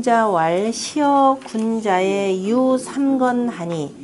군자왈 시어 군자의 유 삼건하니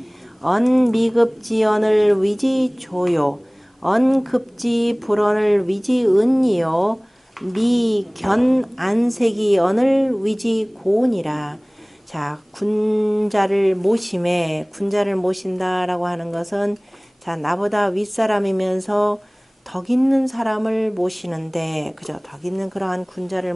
언미급지언을 위지조요 언급지 불언을 위지은이요 미견 안색이 언을 위지고니라. 자 군자를 모심에 군자를 모신다라고 하는 것은 자 나보다 윗사람이면서 덕 있는 사람을 모시는데 그죠? 덕 있는 그러한 군자를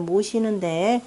모시는데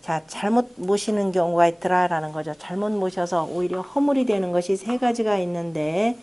자 잘못 모시는 경우가 있더라라는 거죠 잘못 모셔서 오히려 허물이 되는 것이 세 가지가 있는데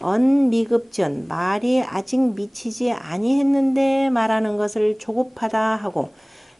언미급전 말이 아직 미치지 아니했는데 말하는 것을 조급하다 하고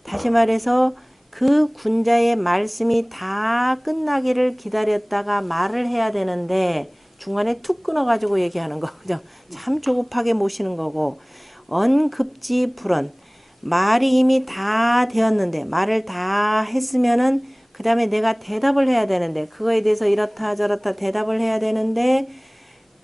다시 말해서 그 군자의 말씀이 다 끝나기를 기다렸다가 말을 해야 되는데 중간에 툭 끊어가지고 얘기하는 거 그죠? 참 조급하게 모시는 거고 언급지 불언 말이 이미 다 되었는데 말을 다 했으면은 그 다음에 내가 대답을 해야 되는데 그거에 대해서 이렇다 저렇다 대답을 해야 되는데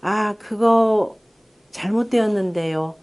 아 그거 잘못되었는데요.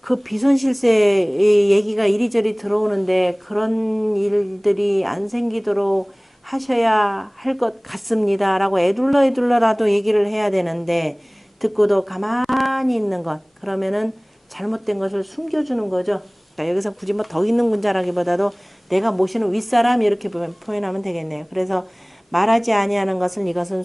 그 비손실세의 얘기가 이리저리 들어오는데 그런 일들이 안 생기도록 하셔야 할 것 같습니다. 라고 애둘러 애둘러라도 얘기를 해야 되는데 듣고도 가만히 있는 것. 그러면은 잘못된 것을 숨겨주는 거죠. 그러니까 여기서 굳이 뭐 더 있는 군자라기보다도 내가 모시는 윗사람 이렇게 표현하면 되겠네요. 그래서 말하지 아니하는 것은 이것은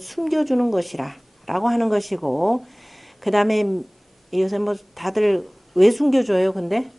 숨겨주는 것이라 라고 하는 것이고 그 다음에 요새 뭐 다들 왜 숨겨줘요 근데?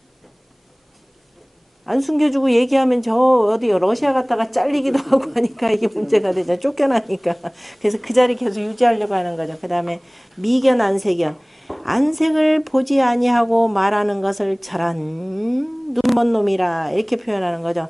안 숨겨주고 얘기하면 저 어디 러시아 갔다가 잘리기도 하고 하니까 이게 문제가 되죠. 쫓겨나니까. 그래서 그 자리 계속 유지하려고 하는 거죠. 그 다음에 미견 안색견. 안색을 보지 아니하고 말하는 것을 저런 눈먼 놈이라 이렇게 표현하는 거죠.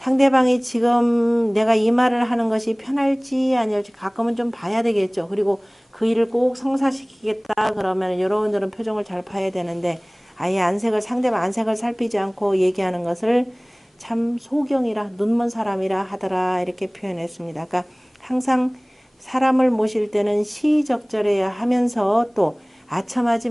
상대방이 지금 내가 이 말을 하는 것이 편할지 아닐지 가끔은 좀 봐야 되겠죠. 그리고 그 일을 꼭 성사시키겠다 그러면 여러분들은 표정을 잘 봐야 되는데 아예 안색을 상대방 안색을 살피지 않고 얘기하는 것을 참 소경이라 눈먼 사람이라 하더라 이렇게 표현했습니다. 그러니까 항상 사람을 모실 때는 시적절해야 하면서 또 아첨하지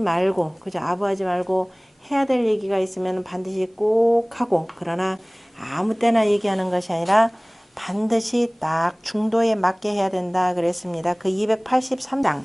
말고 그죠 아부하지 말고 해야 될 얘기가 있으면 반드시 꼭 하고 그러나 아무 때나 얘기하는 것이 아니라 반드시 딱 중도에 맞게 해야 된다 그랬습니다. 그 283장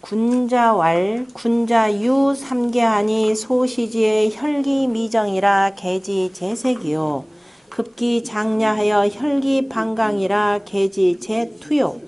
군자왈 군자유 삼계하니 소시지의 혈기 미정이라 개지 재색이요. 급기 장냐하여 혈기 방강이라 개지 재투요.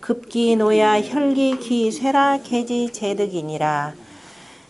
급기 노야 혈기 기쇠라 개지 재득이니라.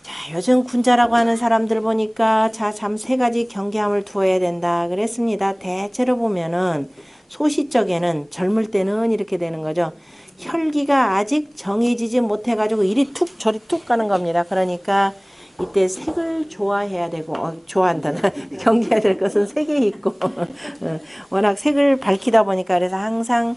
자 요즘 군자라고 하는 사람들 보니까 자 잠 세 가지 경계함을 두어야 된다 그랬습니다. 대체로 보면은 소시적에는 젊을 때는 이렇게 되는 거죠. 혈기가 아직 정해지지 못해가지고 이리 툭 저리 툭 가는 겁니다. 그러니까 이때 색을 좋아해야 되고 어, 좋아한다 경계해야 될 것은 색에 있고. 어, 워낙 색을 밝히다 보니까 그래서 항상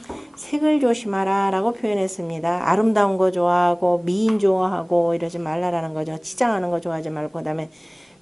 색을 조심하라 라고 표현했습니다. 아름다운 거 좋아하고 미인 좋아하고 이러지 말라라는 거죠. 치장하는 거 좋아하지 말고 그 다음에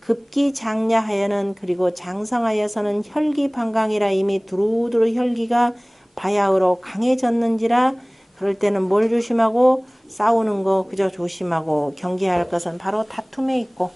급기 장야하여는 그리고 장성하여서는 혈기 방광이라 이미 두루두루 혈기가 바야흐로 강해졌는지라 그럴 때는 뭘 조심하고 싸우는 거 그저 조심하고 경계할 것은 바로 다툼에 있고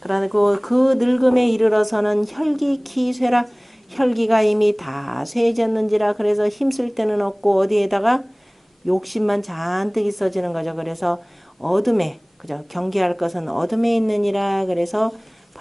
그러고 그 늙음에 이르러서는 혈기 키쇠라 혈기가 이미 다 쇠해졌는지라 그래서 힘쓸 때는 없고 어디에다가 욕심만 잔뜩 있어지는 거죠. 그래서 어둠에 그죠 경계할 것은 어둠에 있느니라 그래서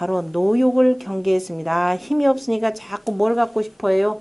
바로 노욕을 경계했습니다. 아, 힘이 없으니까 자꾸 뭘 갖고 싶어 해요?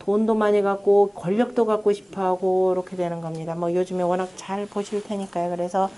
돈도 많이 갖고 권력도 갖고 싶어 하고 이렇게 되는 겁니다. 뭐 요즘에 워낙 잘 보실 테니까요. 그래서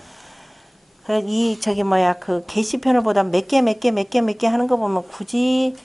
이 저기 뭐야 그 게시편을 보다 몇 개 몇 개 몇 개 몇 개 하는 거 보면 굳이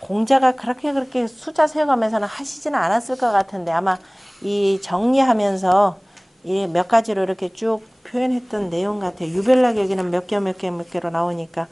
공자가 그렇게 그렇게 숫자 세어가면서는 하시지는 않았을 것 같은데 아마 이 정리하면서 이 몇 가지로 이렇게 쭉 표현했던 내용 같아요. 유별나게 여기는 몇 개 몇 개 몇 개로 나오니까